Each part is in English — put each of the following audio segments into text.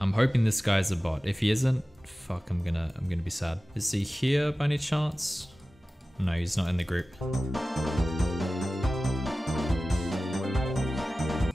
I'm hoping this guy's a bot. If he isn't, fuck, I'm gonna, I'm gonna be sad. Is he here by any chance? No, he's not in the group.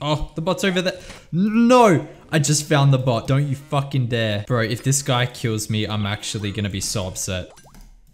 Oh, the bot's over there. No, I just found the bot. Don't you fucking dare. Bro, if this guy kills me, I'm actually gonna be so upset.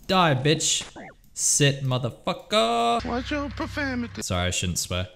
Die, bitch. Sit, motherfucker. Watch your profanity. Sorry, I shouldn't swear.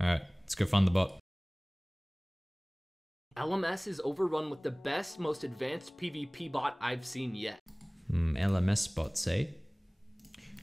Alright, let's go find the bot. LMS is overrun with the best, most advanced PvP bot I've seen yet. Hmm, LMS bots, eh?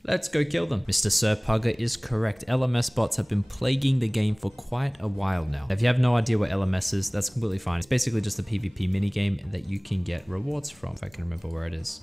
Let's go kill them. Mr. Sir Pugger is correct. LMS bots have been plaguing the game for quite a while now. If you have no idea what LMS is, that's completely fine. It's basically just a PvP minigame that you can get rewards from, if I can remember where it is.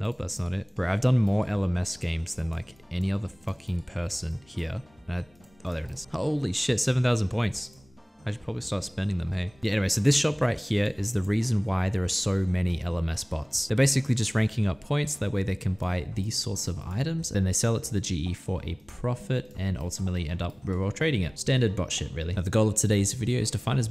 Nope, that's not it. Bro, I've done more LMS games than like any other fucking person here. I, oh, there it is. Holy shit, 7,000 points. I should probably start spending them, hey? Yeah, anyway, so this shop right here is the reason why there are so many LMS bots. They're basically just ranking up points, that way they can buy these sorts of items, then they sell it to the GE for a profit and ultimately end up real trading it. Standard bot shit, really. Now, the goal of today's video is to find as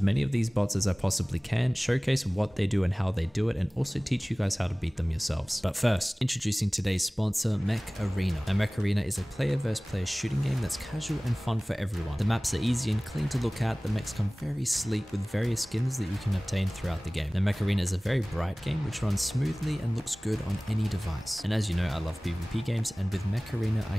many of these bots as I possibly can, showcase what they do and how they do it, and also teach you guys how to beat them yourselves. But first, introducing today's sponsor, Mech Arena. Now, Mech Arena is a player versus player shooting game that's casual and fun for everyone. The maps are easy and clean to look at, the mechs come very sleek with various skins that you can obtain throughout the game. Now Mech Arena is a very bright game which runs smoothly and looks good on any device. And as you know, I love PvP games and with Mech Arena, I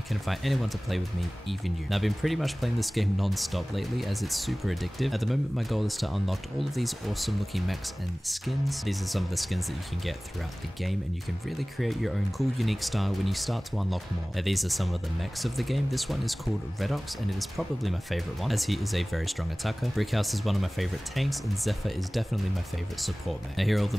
can invite anyone to play with me, even you. Now I've been pretty much playing this game non-stop lately as it's super addictive. At the moment, my goal is to unlock all of these awesome looking mechs and skins. These are some of the skins that you can get throughout the game and you can really create your own cool, unique style when you start to unlock more. Now these are some of the mechs of the game. This one is called Redox and it is probably my favorite one as he is a very strong attacker. Brickhouse is one of my favorite tanks and Zephyr is definitely my favorite support mech. Now here are all the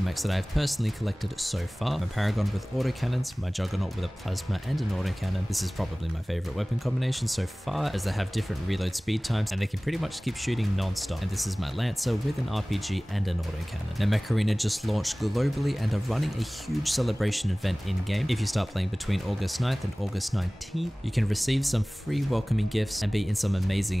mechs that I have personally collected so far. My Paragon with autocannons, my Juggernaut with a plasma and an autocannon. This is probably my favorite weapon combination so far as they have different reload speed times and they can pretty much keep shooting non-stop. And this is my Lancer with an RPG and an autocannon. Now Mech Arena just launched globally and are running a huge celebration event in-game. If you start playing between August 9th and August 19th, you can receive some free welcoming gifts and be in some amazing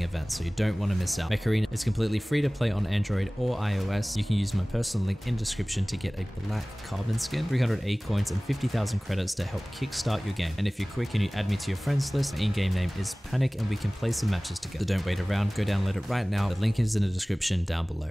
events so you don't want to miss out. Mech Arena is completely free to play on Android or iOS, you can use my personal link in description to get a black carbon skin, 300 A coins, and 50,000 credits to help kickstart your game. And if you're quick and you add me to your friends list, my in-game name is Panic and we can play some matches together. So don't wait around, go download it right now. The link is in the description down below.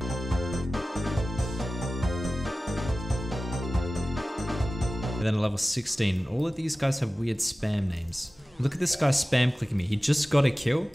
And then level 16, all of these guys have weird spam names. Look at this guy spam clicking me. He just got a kill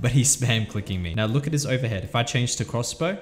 but he's spam clicking me. Now look at his overhead. If I change to crossbow,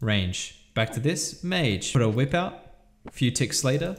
range. Back to this, mage. Put a whip out, a few ticks later.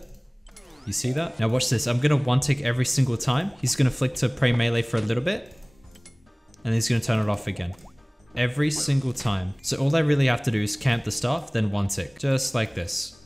You see that? Now watch this. I'm gonna one tick every single time. He's gonna flick to pray melee for a little bit. And he's gonna turn it off again. Every single time. So all I really have to do is camp the staff, then one tick. Just like this.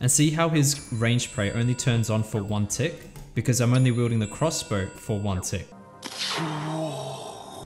And see how his range pray only turns on for one tick? Because I'm only wielding the crossbow for one tick.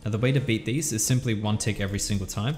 Now the way to beat these is simply one tick every single time,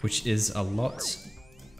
which is a lot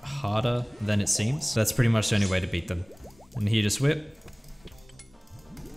harder than it seems. That's pretty much the only way to beat them. And here just whip,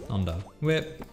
under, whip,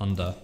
under.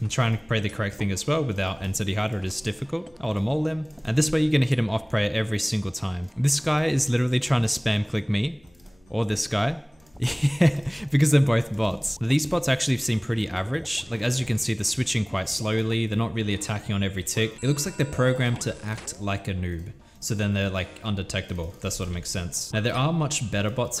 And trying to pray the correct thing as well without Entity it is difficult. Automol them. And this way you're gonna hit him off prayer every single time. This guy is literally trying to spam click me, or this guy, yeah, because they're both bots. These bots actually seem pretty average. Like as you can see, they're switching quite slowly. They're not really attacking on every tick. It looks like they're programmed to act like a noob. So then they're like undetectable. That sort of makes sense. Now there are much better bots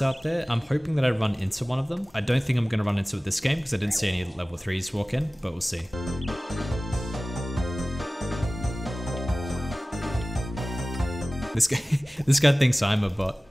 out there. I'm hoping that I run into one of them. I don't think I'm gonna run into it this game because I didn't see any level threes walk in, but we'll see. This guy, this guy thinks I'm a bot.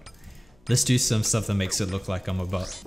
Let's do some stuff that makes it look like I'm a bot.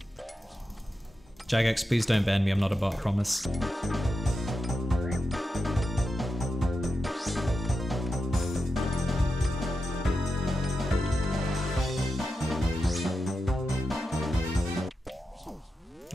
Jagex, please don't ban me, I'm not a bot, promise.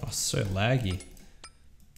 Oh, so laggy.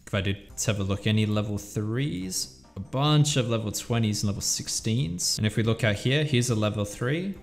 If I did have a look, any level 3s? A bunch of level 20s and level 16s. And if we look out here, here's a level 3.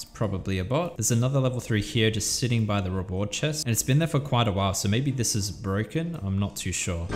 It's probably a bot. There's another level three here just sitting by the reward chest and it's been there for quite a while. So maybe this is broken. I'm not too sure.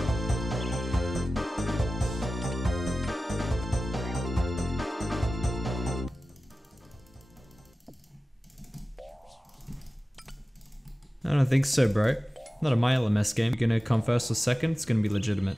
I don't think so, bro. Not a my LMS game. You're gonna come first or second, it's gonna be legitimate.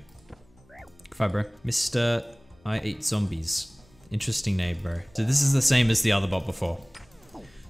Goodbye, bro. Mr. I Ate Zombies. Interesting name, bro. So this is the same as the other bot before.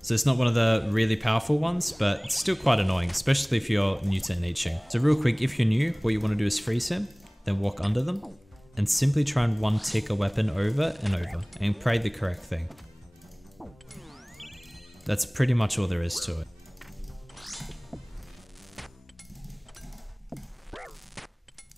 So it's not one of the really powerful ones, but it's still quite annoying, especially if you're new to NHing. So real quick, if you're new, what you want to do is freeze him, then walk under them, and simply try and one tick a weapon over and over, and pray the correct thing. That's pretty much all there is to it.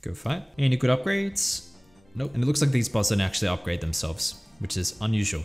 Go fight. Any good upgrades? Nope. And it looks like these bots don't actually upgrade themselves, which is unusual.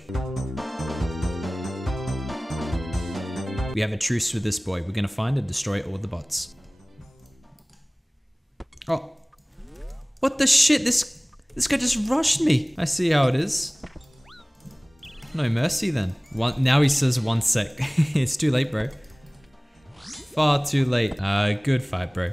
We have a truce with this boy. We're gonna find and destroy all the bots. Oh. What the shit? This this guy just rushed me. I see how it is. No mercy then. One, now he says one sec. it's too late, bro. Far too late. Uh, good fight, bro.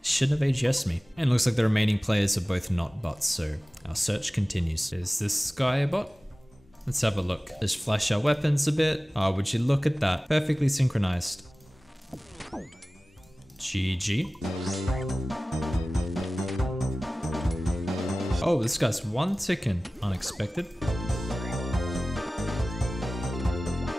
Shouldn't have AGS me. And looks like the remaining players are both not bots, so our search continues. Is this guy a bot? Let's have a look. Just flash our weapons a bit. Oh, would you look at that? Perfectly synchronized. GG. Oh, this guy's one ticking. Unexpected.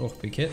Oh, big hit.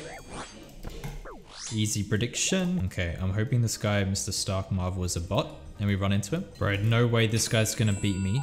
Easy prediction. Okay, I'm hoping this guy, Mr. Stark Marvel, is a bot and we run into him. Bro, no way this guy's gonna beat me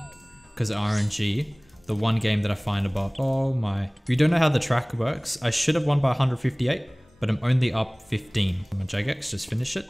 because RNG, the one game that I find a bot. Oh my. If you don't know how the track works, I should have won by 158, but I'm only up 15. I'm a Jagex, just finish it.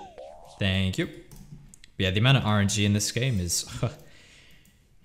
Thank you. But yeah, the amount of RNG in this game is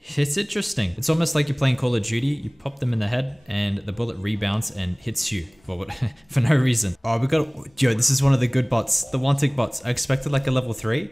It's interesting. It's almost like you're playing Call of Duty. You pop them in the head and the bullet rebounds and hits you for what, for no reason. Oh, we got, yo, this is one of the good bots. The one tick bots. I expected like a level three.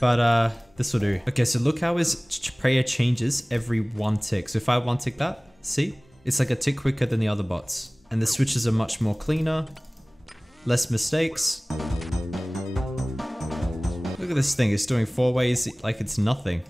But uh, this will do. Okay, so look how his prayer changes every one tick. So if I one tick that, see? It's like a tick quicker than the other bots. And the switches are much more cleaner. Less mistakes. At this thing, it's doing four ways like it's nothing.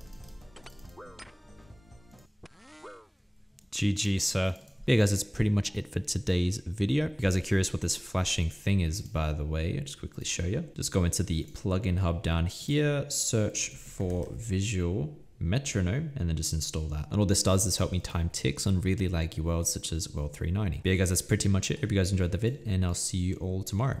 GG, sir. Yeah guys, that's pretty much it for today's video. If you guys are curious what this flashing thing is, by the way, I'll just quickly show you. Just go into the plugin hub down here, search for visual metronome and then just install that. And all this does is help me time ticks on really laggy worlds such as World 390. But yeah guys, that's pretty much it. Hope you guys enjoyed the vid and I'll see you all tomorrow.